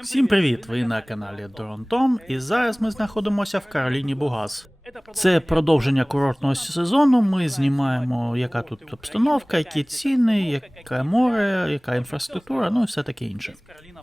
Всім привіт! Ви на каналі Доронтом, і зараз ми знаходимося в Кароліні Бугас. Це продовження курортного сезону. Ми знімаємо, яка тут обстановка, які ціни, яке море, яка інфраструктура, ну і все таке інше.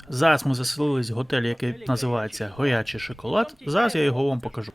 Зараз ми заселились в готель, який називається Горячий шоколад. Зараз я його вам покажу.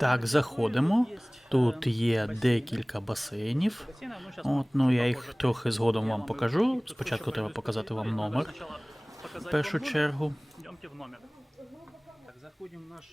Так, заходимо. Тут є декілька басейнів. От, ну я їх трохи згодом вам покажу. Спочатку треба показати вам номер в першу чергу.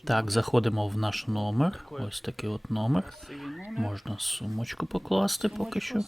Так, заходимо в наш номер. Ось такий от номер. Можна сумочку покласти поки що.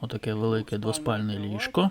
Отаке велике двоспальне ліжко.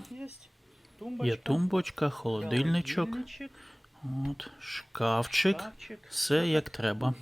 Є тумбочка, холодильничок, от, шкафчик. Все як треба.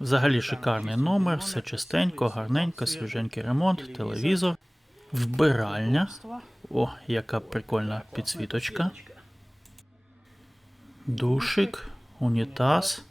Взагалі шикарний номер, все чистенько, гарненько, свіженький ремонт, телевізор, вбиральня. О, яка прикольна підсвіточка. Душик, унітаз.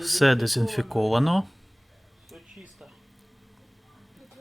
Все дезінфіковано.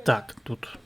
Так, тут.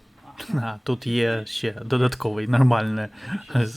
А, тут є ще додатковий нормальне,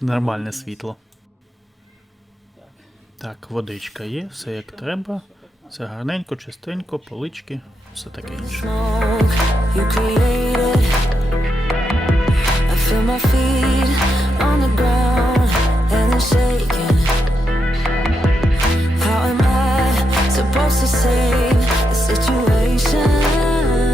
нормальне світло. Так, водичка є, все як треба. Все гарненько, чистенько, полички, все таке інше.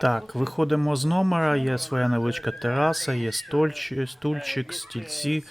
Так, виходимо з номера, є своя невеличка тераса, є стольч, стульчик, стільці,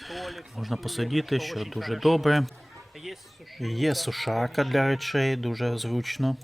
можна посидіти, що дуже добре. Є сушарка. Для речей, дуже зручно,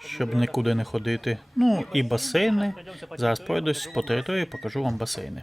щоб нікуди не ходити. Ну і басейни. Зараз пройдусь по території, покажу вам басейни.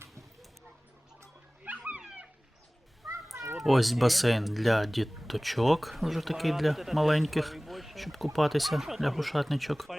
Ось басейн. для діточок, вже такий для маленьких, щоб купатися для гушатничок.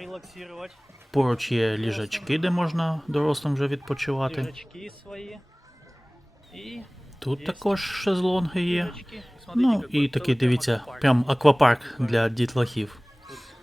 Поруч є ліжачки, де можна дорослим вже відпочивати. Тут також шезлонги є. Ну і такий, дивіться, прям аквапарк для дітлахів.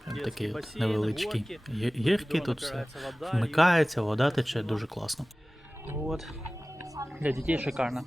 Прям такий от невеличкий. Гірки, тут все вмикається, вода тече, дуже класно. Вот. Для детей шикарно.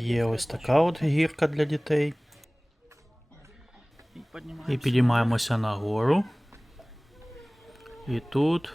Є ось така от гірка для дітей. І підіймаємося нагору. І тут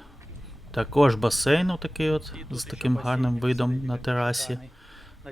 також басейн отакий от з таким гарним видом на терасі.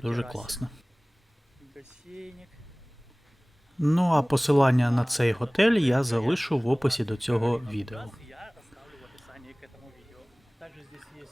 Дуже класно. Ну а посилання на цей готель я залишу в описі до цього відео.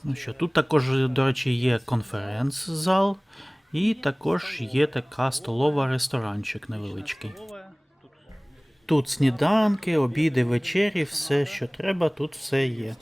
Ну що, тут також, до речі, є конференц-зал, і також є така столова ресторанчик невеличкий. Тут сніданки, обіди, вечері, все, що треба, тут все є.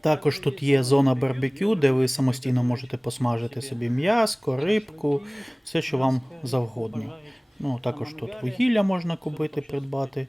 Також тут є зона барбекю, де ви самостійно можете посмажити собі м'яско, рибку, все, що вам завгодно. Ну, також тут вугілля можна купити, придбати.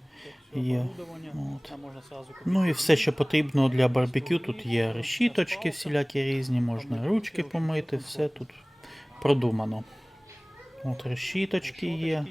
Є. От. Ну і все, що потрібно для барбекю, тут є решіточки всілякі різні, можна ручки помити, все тут продумано. От решіточки є,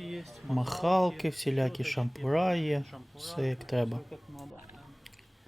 махалки, всілякі шампура є, все як треба.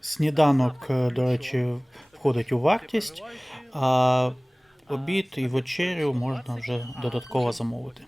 Сніданок, е, до речі, входить у вартість, а обід і вечерю можна вже додатково замовити.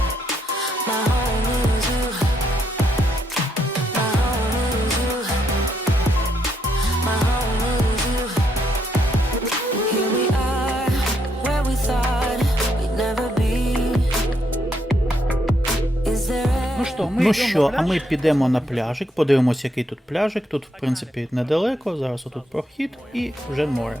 Ну що, а ми підемо на пляжик, подивимося, який тут пляжик. Тут, в принципі, недалеко. Зараз отут прохід і вже море.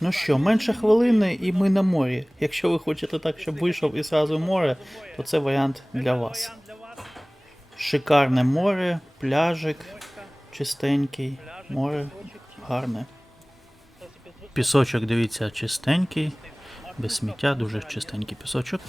Ну що, менше хвилини і ми на морі. Якщо ви хочете так, щоб вийшов і зразу море, то це варіант. Для вас Шикарне море, пляжик, чистенький, море гарне. Пісочок, дивіться, чистенький, без сміття, дуже чистенький пісочок.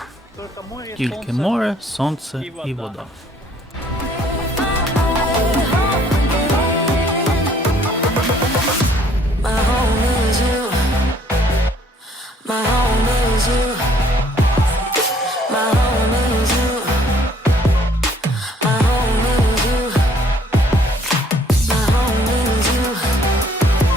Тільки море, сонце і вода.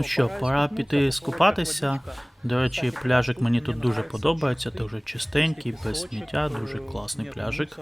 Ну що, пора піти скупатися. До речі, пляжик мені тут дуже подобається, дуже чистенький, без сміття, дуже класний пляжик.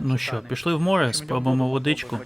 Ну що, пішли в море, спробуємо водичку.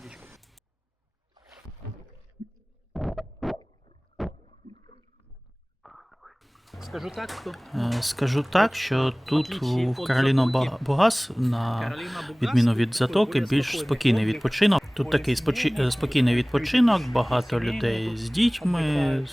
Скажу так, Е, Скажу так, що тут у- Кароліно Бугас, на відміну від затоки, більш спокійний відпочинок. Тут такий спочи- е, спокійний відпочинок, багато людей з дітьми,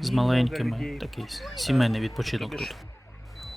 з- маленькими. Такий сімейний відпочинок тут.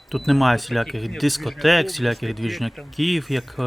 Тут немає всіляких дискотек, всіляких двіжняків, як е,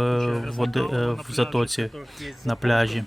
в, Оде- е, в затоці на пляжі.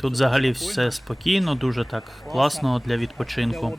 Тут взагалі все спокійно, дуже так класно для відпочинку.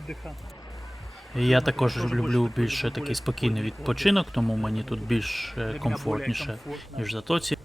Я також люблю більше такий спокійний відпочинок, тому мені тут більш комфортніше, ніж в затоці.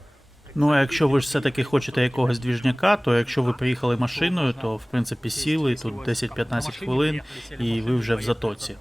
Ну а якщо ви ж все-таки хочете якогось двіжняка, то якщо ви приїхали машиною, то в принципі сіли тут 10-15 хвилин, і ви вже в затоці.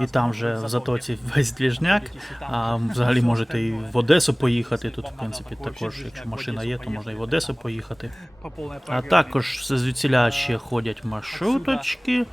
І там вже в затоці весь двіжняк. А взагалі можете і в Одесу поїхати. Тут, в принципі, також, якщо машина є, то можна і в Одесу поїхати. А також звідсіля ще ходять маршруточки.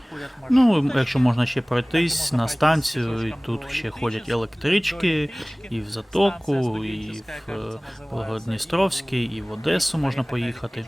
Ну, якщо можна ще пройтись на станцію, і тут ще ходять електрички, і в Затоку, і в е, Благодністровський, і в Одесу можна поїхати.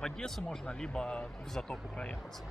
В Одессу можно, либо в Затоку проехаться.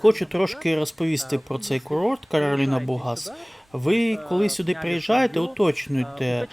Хочу трошки розповісти про цей курорт Кароліна Бугас. Ви, коли сюди приїжджаєте, уточнюйте,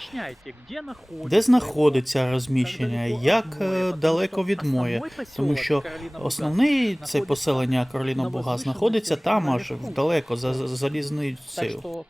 де знаходиться розміщення, як е, далеко від моря. Тому що основний це поселення Кароліна Бугас знаходиться там аж далеко за за- залізницею.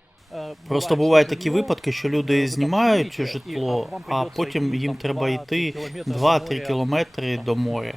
Просто бувають такі випадки, що люди знімають житло, а потім їм треба йти 2-3 кілометри до моря.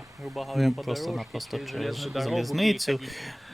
Ну, просто-напросто через залізницю,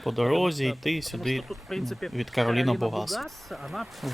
по дорозі йти сюди від Кароліна Бугас.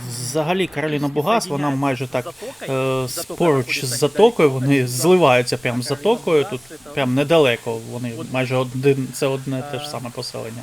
Взагалі Кароліна Бугас, вона майже так е, поруч з затокою, вони зливаються прямо з затокою, тут прям недалеко. Вони майже один, це одне те ж саме поселення.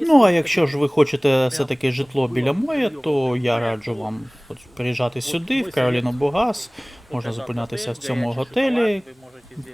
Ну а якщо ж ви хочете все-таки житло біля моря, то я раджу вам приїжджати сюди, в Кароліну Бугас. Можна зупинятися в цьому готелі.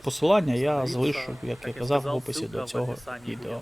Посилання я залишу, як я казав, в описі до цього відео.